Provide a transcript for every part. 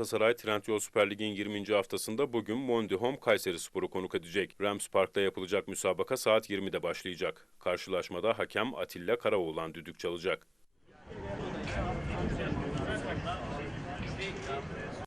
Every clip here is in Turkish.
Galatasaray Trendyol Süper Lig'in 20. haftasında bugün Mondi Home Kayseri Spor'u konuk edecek. Rams Park'ta yapılacak müsabaka saat 20'de başlayacak. Karşılaşmada hakem Atilla Karaoğlan düdük çalacak.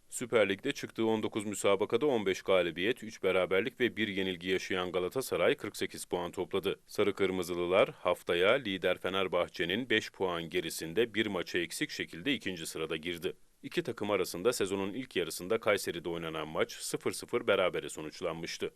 Süper Lig'de çıktığı 19 müsabakada 15 galibiyet, 3 beraberlik ve 1 yenilgi yaşayan Galatasaray 48 puan topladı. Sarı Kırmızılılar haftaya lider Fenerbahçe'nin 5 puan gerisinde bir maça eksik şekilde ikinci sırada girdi. İki takım arasında sezonun ilk yarısında Kayseri'de oynanan maç 0-0 berabere sonuçlanmıştı.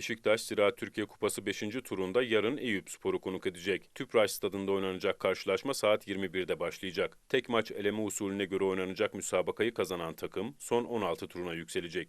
Beşiktaş Ziraat Türkiye Kupası 5. turunda yarın Eyüp Spor'u konuk edecek. Tüpraş stadında oynanacak karşılaşma saat 21'de başlayacak. Tek maç eleme usulüne göre oynanacak müsabakayı kazanan takım son 16 turuna yükselecek.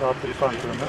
Saatlik antrenman.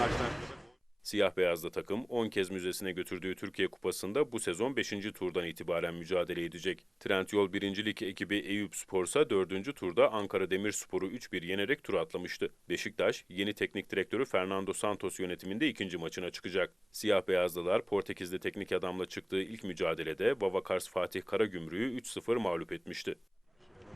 Siyah beyazlı takım 10 kez müzesine götürdüğü Türkiye Kupası'nda bu sezon 5. turdan itibaren mücadele edecek. Trendyol 1. Lig ekibi Eyüp Spor ise 4. turda Ankara Demirspor'u 3-1 yenerek tur atlamıştı. Beşiktaş, yeni teknik direktörü Fernando Santos yönetiminde ikinci maçına çıkacak. Siyah beyazlılar Portekizli teknik adamla çıktığı ilk mücadelede Babakars Fatih Karagümrük'ü 3-0 mağlup etmişti.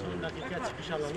Son dakika çıkış alanı.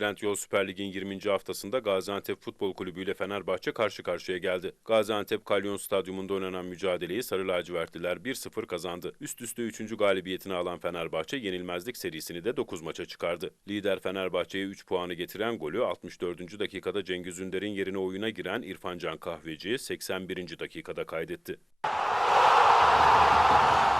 Trendyol Süper Lig'in 20. haftasında Gaziantep Futbol Kulübü ile Fenerbahçe karşı karşıya geldi. Gaziantep Kalyon Stadyumunda oynanan mücadeleyi Sarı Lacivertliler 1-0 kazandı. Üst üste 3. galibiyetini alan Fenerbahçe yenilmezlik serisini de 9 maça çıkardı. Lider Fenerbahçe'ye 3 puanı getiren golü 64. dakikada Cengiz Ünder'in yerine oyuna giren İrfan Can Kahveci 81. dakikada kaydetti.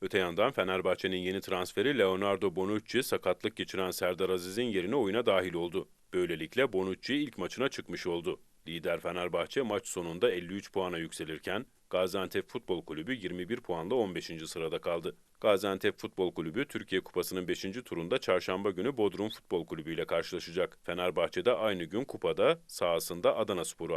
Öte yandan Fenerbahçe'nin yeni transferi Leonardo Bonucci sakatlık geçiren Serdar Aziz'in yerine oyuna dahil oldu. Böylelikle Bonucci ilk maçına çıkmış oldu. Lider Fenerbahçe maç sonunda 53 puana yükselirken Gaziantep Futbol Kulübü 21 puanla 15. sırada kaldı. Gaziantep Futbol Kulübü Türkiye Kupası'nın 5. turunda çarşamba günü Bodrum Futbol Kulübü ile karşılaşacak. Fenerbahçe de aynı gün kupada sahasında Adana Spor'u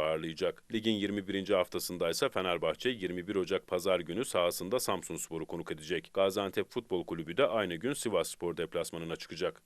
ağırlayacak. Ligin 21. haftasında ise Fenerbahçe 21 Ocak Pazar günü sahasında Samsun Spor'u konuk edecek. Gaziantep Futbol Kulübü de aynı gün Sivas Spor deplasmanına çıkacak.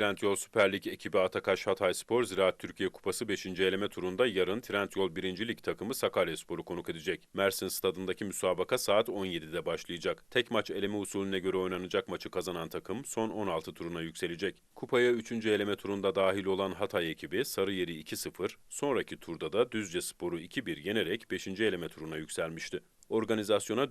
Trendyol Süper Lig ekibi Atakaş Hatay Spor Ziraat Türkiye Kupası 5. eleme turunda yarın Trendyol 1. Lig takımı Sakaryaspor'u konuk edecek. Mersin stadındaki müsabaka saat 17'de başlayacak. Tek maç eleme usulüne göre oynanacak maçı kazanan takım son 16 turuna yükselecek. Kupaya 3. eleme turunda dahil olan Hatay ekibi Sarıyer'i 2-0, sonraki turda da Düzce Spor'u 2-1 yenerek 5. eleme turuna yükselmişti. Organizasyona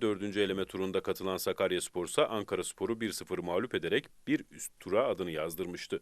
4. eleme turunda katılan Sakaryaspor ise Ankara Spor'u 1-0 mağlup ederek bir üst tura adını yazdırmıştı.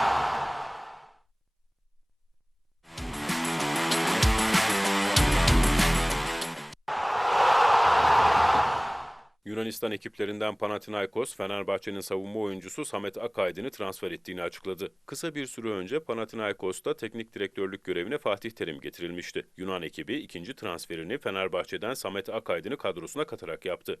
Yunanistan ekiplerinden Panathinaikos, Fenerbahçe'nin savunma oyuncusu Samet Akaydın'ı transfer ettiğini açıkladı. Kısa bir süre önce Panathinaikos'ta teknik direktörlük görevine Fatih Terim getirilmişti. Yunan ekibi ikinci transferini Fenerbahçe'den Samet Akaydın'ı kadrosuna katarak yaptı.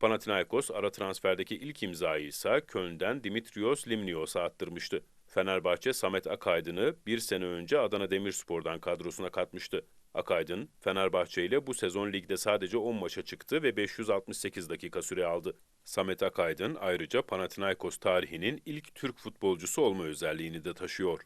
Panathinaikos ara transferdeki ilk imzayı ise Köln'den Dimitrios Limnios'a attırmıştı. Fenerbahçe Samet Akaydın'ı bir sene önce Adana Demirspor'dan kadrosuna katmıştı. Akaydın, Fenerbahçe ile bu sezon ligde sadece 10 maça çıktı ve 568 dakika süre aldı. Samet Akaydın ayrıca Panathinaikos tarihinin ilk Türk futbolcusu olma özelliğini de taşıyor.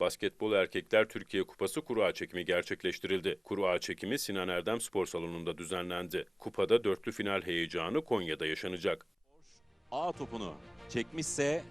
Basketbol Erkekler Türkiye Kupası kura çekimi gerçekleştirildi. Kura çekimi Sinan Erdem Spor Salonu'nda düzenlendi. Kupada dörtlü final heyecanı Konya'da yaşanacak. A topunu çekmişse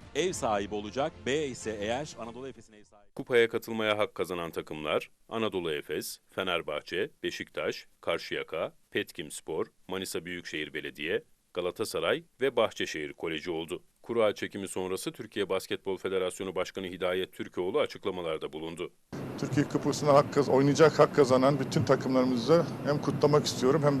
ev sahibi olacak. B ise eğer Anadolu Efes'in ev sahibi. Kupaya katılmaya hak kazanan takımlar Anadolu Efes, Fenerbahçe, Beşiktaş, Karşıyaka, Petkimspor, Manisa Büyükşehir Belediye, Galatasaray ve Bahçeşehir Koleji oldu. Kura çekimi sonrası Türkiye Basketbol Federasyonu Başkanı Hidayet Türkoğlu açıklamalarda bulundu. Türkiye Kupası'na hak kaz- oynayacak hak kazanan bütün takımlarımızı hem kutlamak istiyorum hem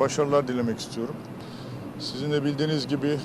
başarılar dilemek istiyorum. Sizin de bildiğiniz gibi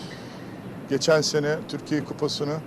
geçen sene Türkiye Kupası'nı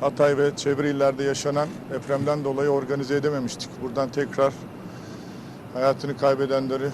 Hatay ve çevre illerde yaşanan depremden dolayı organize edememiştik. Buradan tekrar hayatını kaybedenleri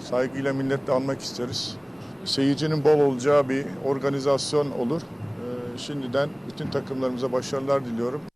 saygıyla minnetle anmak isteriz. Seyircinin bol olacağı bir organizasyon olur. Şimdiden bütün takımlarımıza başarılar diliyorum.